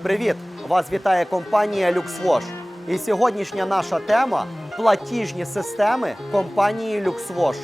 Привіт! Вас вітає компанія LuxWash. І сьогоднішня наша тема платіжні системи компанії LuxWash.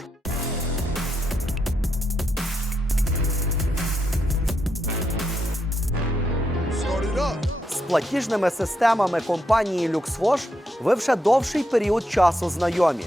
З платіжними системами компанії LuxWash ви вже довший період часу знайомі.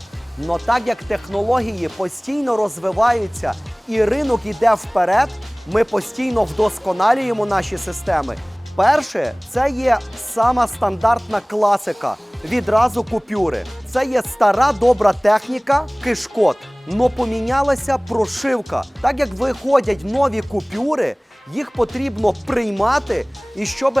Но так як технології постійно розвиваються і ринок іде вперед, ми постійно вдосконалюємо наші системи. Перше, це є сама стандартна класика. Відразу купюри. Це є стара добра техніка кишкот. Но помінялася прошивка. Так як виходять нові купюри, їх потрібно приймати, і щоб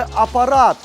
апарат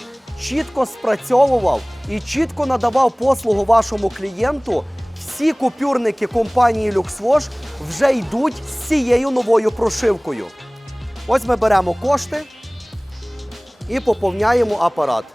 чітко спрацьовував і чітко надавав послугу вашому клієнту. Всі купюрники компанії LuxWash вже йдуть з цією новою прошивкою. Ось ми беремо кошти і поповняємо апарат.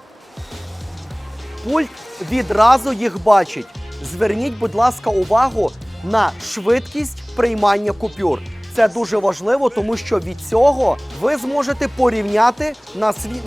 Пульт відразу їх бачить. Зверніть, будь ласка, увагу на швидкість приймання купюр. Це дуже важливо, тому що від цього ви зможете порівняти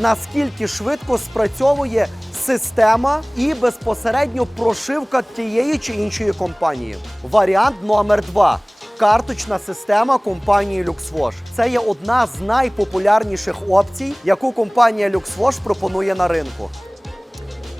наскільки швидко спрацьовує система і безпосередньо прошивка тієї чи іншої компанії. Варіант номер два. Карточна система компанії LuxWash. Це є одна з найпопулярніших опцій, яку компанія LuxWash пропонує на ринку.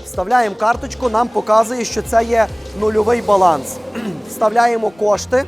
Вставляємо карточку, нам показує, що це є нульовий баланс. Вставляємо кошти.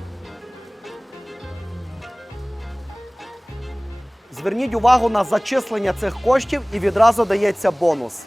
Зверніть увагу на зачислення цих коштів і відразу дається бонус.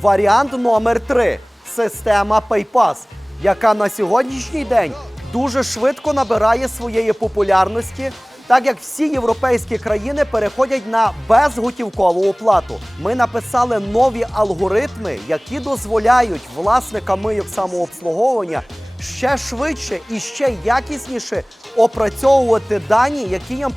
Варіант номер 3 система PayPass, яка на сьогоднішній день дуже швидко набирає своєї популярності, так як всі європейські країни переходять на безготівкову оплату. Ми написали нові алгоритми, які дозволяють власникам мийок самообслуговування ще швидше і ще якісніше опрацьовувати дані, які їм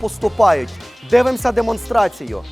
поступають. Дивимося демонстрацію.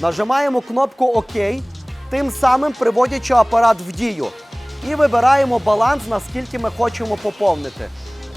Нажимаємо кнопку ОК, тим самим приводячи апарат в дію. І вибираємо баланс, наскільки ми хочемо поповнити.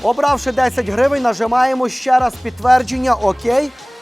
Обравши 10 гривень, нажимаємо ще раз підтвердження ОК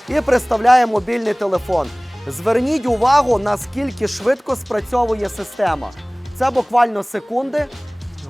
і приставляємо мобільний телефон. Зверніть увагу, наскільки швидко спрацьовує система. Це буквально секунди.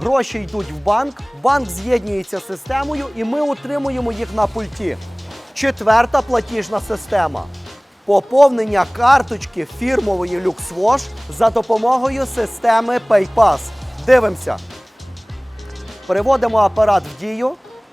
Гроші йдуть в банк, банк з'єднується з системою, і ми отримуємо їх на пульті. Четверта платіжна система. Поповнення карточки фірмової LuxWash за допомогою системи PayPass. Дивимося. Переводимо апарат в дію,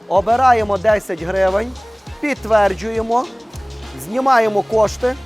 обираємо 10 гривень, підтверджуємо, знімаємо кошти,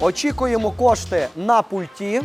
очікуємо кошти на пульті.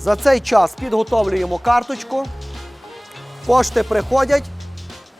За цей час підготовлюємо карточку. Кошти приходять,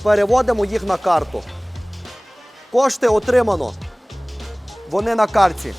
переводимо їх на карту. Кошти отримано. Вони на карті.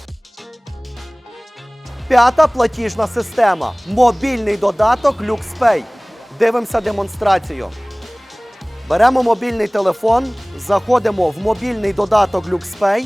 П'ята платіжна система. Мобільний додаток LuxPay. Дивимося демонстрацію. Беремо мобільний телефон, заходимо в мобільний додаток LuxPay,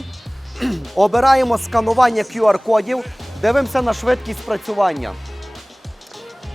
обираємо сканування QR-кодів, дивимося на швидкість спрацювання.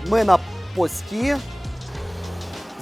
Ми на пості.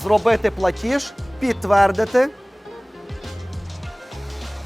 Зробити платіж, підтвердити.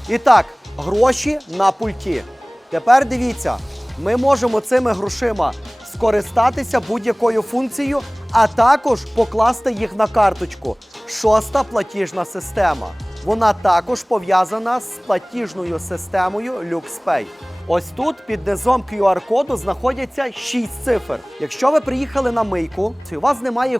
І так, гроші на пульті. Тепер дивіться, ми можемо цими грошима скористатися будь-якою функцією, а також покласти їх на карточку. Шоста платіжна система. Вона також пов'язана з платіжною системою LuxPay. Ось тут під низом QR-коду знаходяться 6 цифр. Якщо ви приїхали на мийку, і у вас немає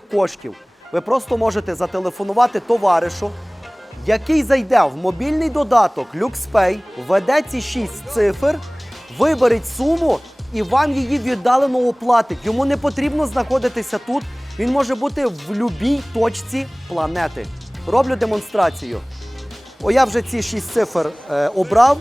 коштів, ви просто можете зателефонувати товаришу, який зайде в мобільний додаток LuxPay, введе ці 6 цифр, виберіть суму і вам її віддалено оплатить. Йому не потрібно знаходитися тут. Він може бути в будь-якій точці планети. Роблю демонстрацію. О, я вже ці 6 цифр е, обрав,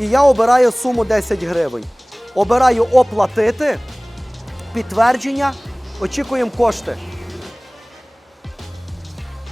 і я обираю суму 10 гривень. Обираю оплатити, підтвердження, очікуємо кошти.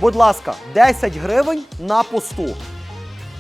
Будь ласка, 10 гривень на посту.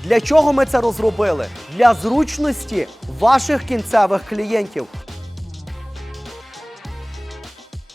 Для чого ми це розробили? Для зручності ваших кінцевих клієнтів.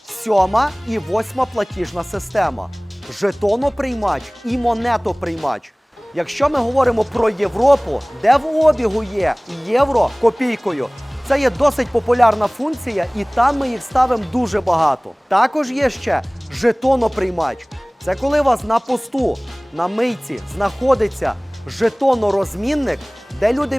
Сьома і восьма платіжна система. Жетоноприймач і монетоприймач. Якщо ми говоримо про Європу, де в обігу є євро копійкою, це є досить популярна функція, і там ми їх ставимо дуже багато. Також є ще жетоноприймач. Це коли у вас на посту, на мийці знаходиться жетонорозмінник, де люди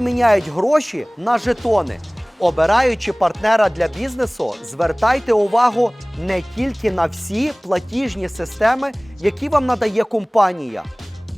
міняють гроші на жетони. Обираючи партнера для бізнесу, звертайте увагу не тільки на всі платіжні системи, які вам надає компанія.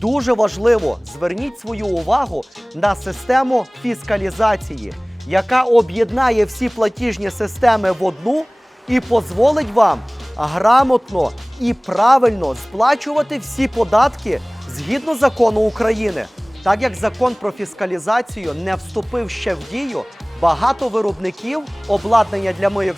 Дуже важливо зверніть свою увагу на систему фіскалізації, яка об'єднає всі платіжні системи в одну і дозволить вам грамотно і правильно сплачувати всі податки згідно закону України. Так як закон про фіскалізацію не вступив ще в дію, багато виробників обладнання для мийок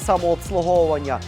самообслуговування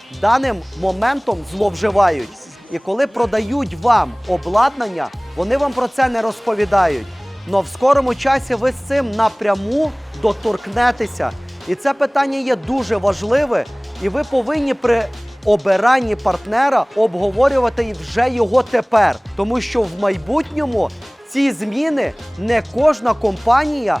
даним моментом зловживають. І коли продають вам обладнання, вони вам про це не розповідають. Но в скорому часі ви з цим напряму доторкнетеся. І це питання є дуже важливе, і ви повинні при обиранні партнера обговорювати вже його тепер, тому що в майбутньому ці зміни не кожна компанія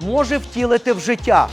може втілити в життя.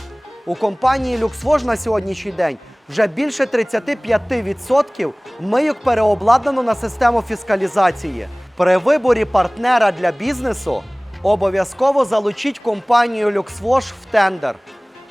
У компанії LuxWash на сьогоднішній день вже більше 35% мийок переобладнано на систему фіскалізації. При виборі партнера для бізнесу обов'язково залучіть компанію LuxWash в тендер.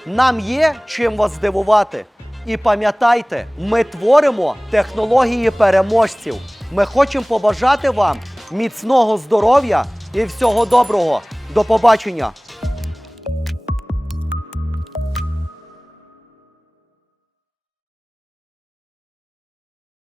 Нам є чим вас здивувати. І пам'ятайте, ми творимо технології переможців. Ми хочемо побажати вам міцного здоров'я і всього доброго. До побачення!